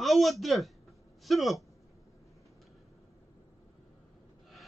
ها هو الدراري. سمعوا.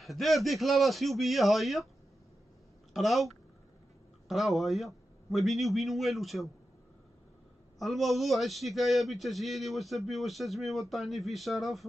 دار ديكلاراسيون بيا ها هي. قراو. قراو ها هي. ما بيني وبينو والو تاو. الموضوع الشكاية بالتسيير والسب والشتم والطعن في شرف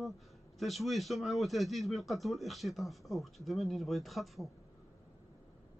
تشويه سمعة وتهديد بالقتل والاختطاف. أو تدمني نبغي نتخطفو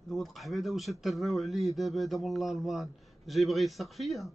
هو القحبة هذا واش تراو عليه دابا هذا من الألمان. جاي بغي يلصق فيا.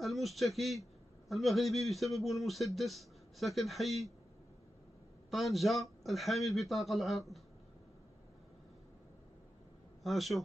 المشتكي المغربي بسبب المسدس سكن حي طنجة الحامل بطاقة العرض. ها شو؟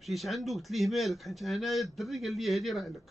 مشيت عندو؟ قلت ليه مالك؟ حيت انايا الدري قال لي هادي راه لك.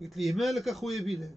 قلت ليه مالك أخويا بلال؟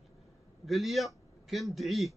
قال لي كندعيك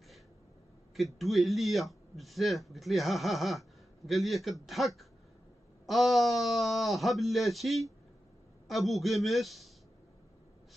كدوي عليا بزاف. قلت ليه ها ها ها؟ قال لي كضحك. آه بلاتي أبو قماس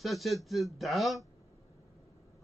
ستدعى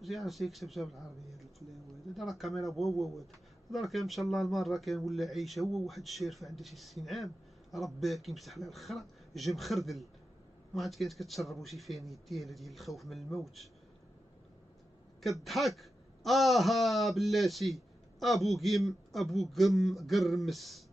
زي عرفتي كتبتها بالعربية هاد القلاوة هذا راه كاميرا بوا هذا راه كان مشى الله المرة كان ولا عايش هو واحد الشارفة عنده شي ستين عام. راه باكي مسح على الاخرى جا مخردل ما عاد كانت كتشرب شي فاني ديالها ديال الخوف من الموت. كضحك. آها بلاتي. أبو قيم أبو قم قرمس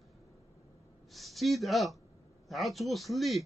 استدعى. عاد توصل ليك.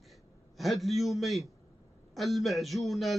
هاد اليومين. المعجونة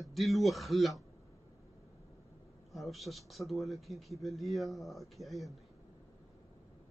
ديال الوخلة. عرفت اش قصد ولكن كيبان ليا كيعايرني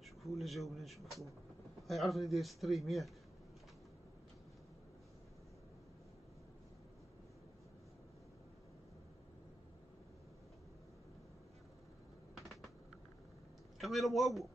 شوفوا ولا جاوبنا نشوفوا غيعرفني داير ستريم ياك. كاميرا مهوة.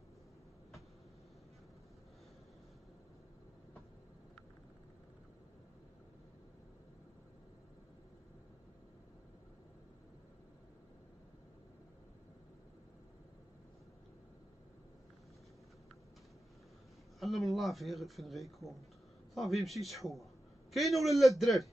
علم الله فيه فين غيكون صافي مشي شحوه كاينة ولا لا الدراري.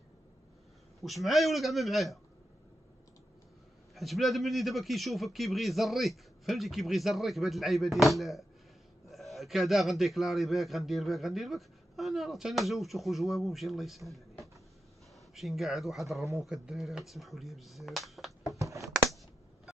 واش معايا ولا كاع ما معايا؟ حيت بنادم ملي دابا كيشوفك كيبغي يزريك. فهمتي؟ كيبغي يزريك بهاد اللعيبه ديال آه، كذا غنديكلاري بك غندير بك غندير بك. أنا راه أنا جاوبت خو جوابو مشي الله يسهل عليه نمشي نقعد واحد الرموكة الدراري تسمحوا لي بزاف.